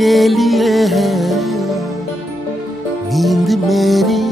के लिए है। नींद मेरी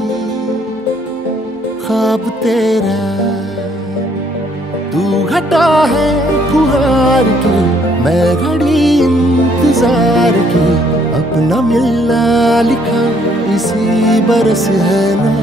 खाब तेरा। तू घटा है फुहार की, मैं घड़ी इंतज़ार की। अपना मिलना लिखा इसी बरस है ना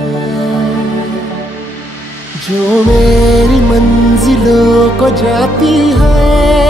जो मेरी मंजिलों को जाती है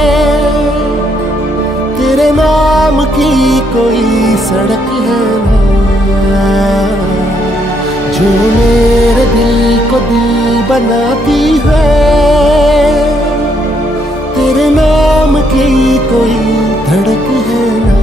तेरे नाम की कोई सड़क है ना जो मेरे दिल को दिल बनाती है, तेरे नाम की कोई धड़क है ना।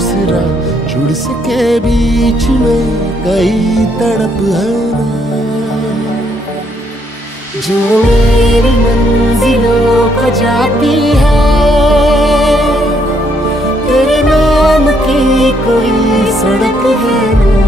दूसरा जुड़ सके बीच में कई तड़प है जो मेरी मंजिलों को जाती है, तेरे नाम की कोई सड़क है ना।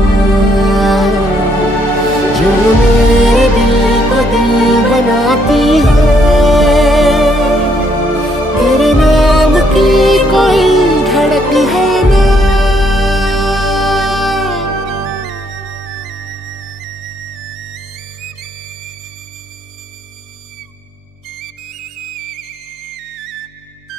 जो मेरे दिल को दिल बनाती है, तेरे नाम की कोई धड़क है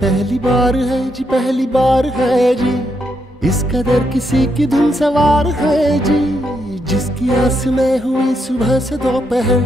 पहली बार है जी, पहली बार है जी। इस कदर किसी की धुन सवार है जी। जिसकी आस में हुई सुबह से दोपहर,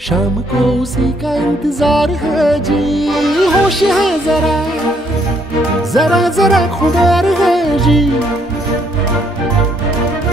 शाम को उसी का इंतज़ार है जी। होश है जरा जरा जरा खुदार है जी।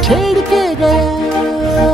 छेड़ के गया,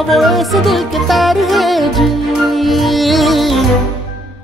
वो ऐसे दिल के तार है जी।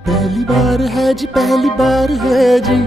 पहली बार है जी, पहली बार है जी।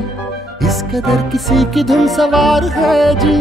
इस कदर किसी की धुन सवार है जी।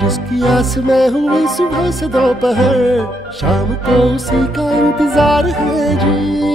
जिसकी आस में हुई सुबह से दोपहर। शाम को उसी का इंतज़ार है जी।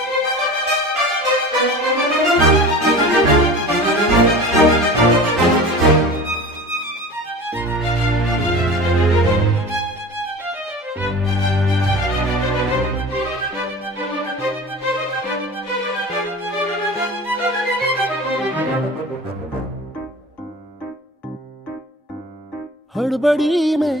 हड़बड़ी में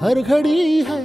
हर घड़ी है,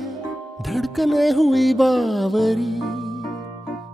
धड़कने हुई बावरी।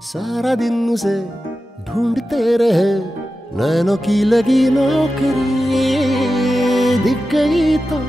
सारा दिन उसे ढूंढते रहे, नैनो की लगी नौकरी। दिख गई तो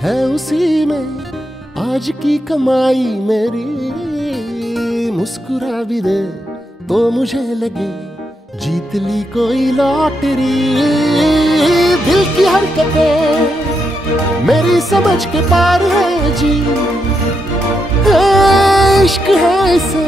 है उसी में आज की कमाई मेरी मुस्कुरा भी दे तो मुझे लगे, जीत ली कोई लॉटरी। दिल की हरकतें मेरी समझ के पार है जी। इश्क है इसे,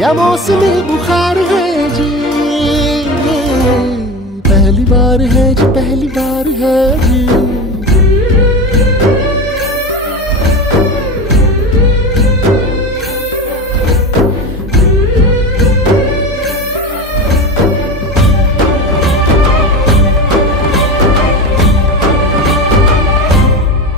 या मौसमी बुखार है जी। पहली बार है जी, पहली बार है जी।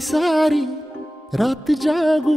सारी सारी रात जागू,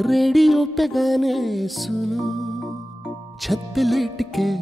रेडियो पे गाने सुनूं। छत पे लेट के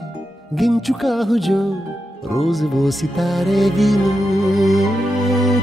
गिन चुका हूँ जो रोज वो सितारे गिनूं।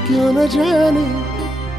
क्यों न जाने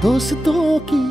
दोस्तों की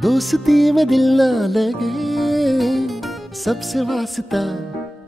दोस्ती में दिल ना लगे। सबसे वास्ता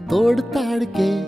तोड़ ताड़ के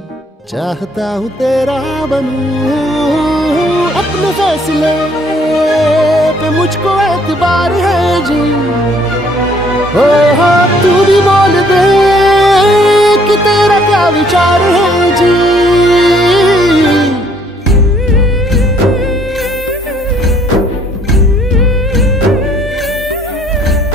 चाहता हूँ तेरा बनू। अपने फैसले पे मुझको एतबार है जी। ओ हाँ तू भी बोल दे कि तेरा क्या विचार है जी।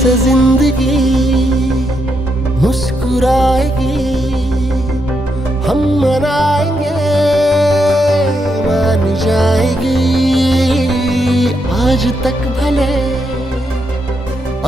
से ज़िंदगी मुस्कुराएगी। हम मनाएँगे, मान जाएगी। आज तक भले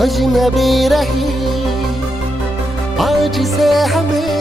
अजनबी रही, आज से हमें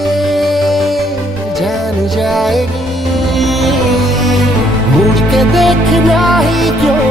जान जाएगी। मुड़ के देखना ही क्यों,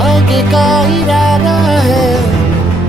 आगे का ही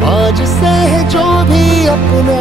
आज से है जो भी अपना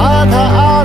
आधा आधा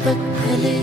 तक फैले।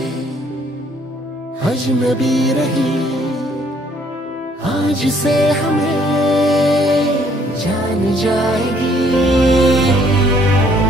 अजनबी रही। आज से हमें जान जाएगी।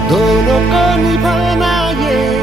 दोनों को निभाना ये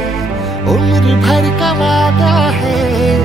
उम्र भर का वादा है।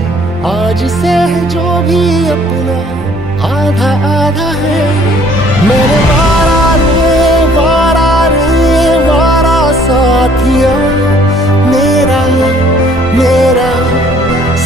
आज से जो भी अपना आधा आधा है। मेरे बाप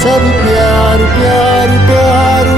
सब प्यार प्यार प्यार।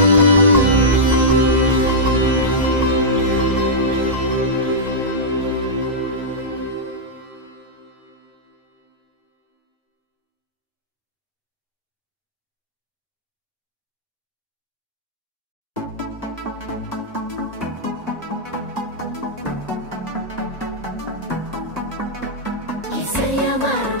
Wow.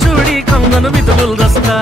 चूड़ी కొంగను మితులు దస్తా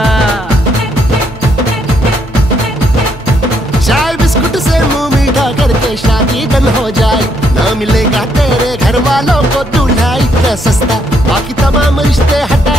चाय बिस्कुट से मुँह मीठा करके शादी डन हो जाए। न मिलेगा तेरे घर वालों को दूल्हा इतना सस्ता बाकी तमाम रिश्ते हटा।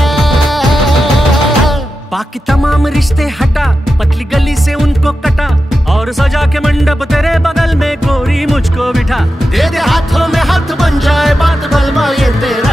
बाकी तमाम रिश्ते हटा पतली गली से उनको कटा और सजा के मंडप तेरे बगल में गोरी मुझको बिठा। दे दे हाथों में हाथ बन जाए बात भलवा ये तेरा।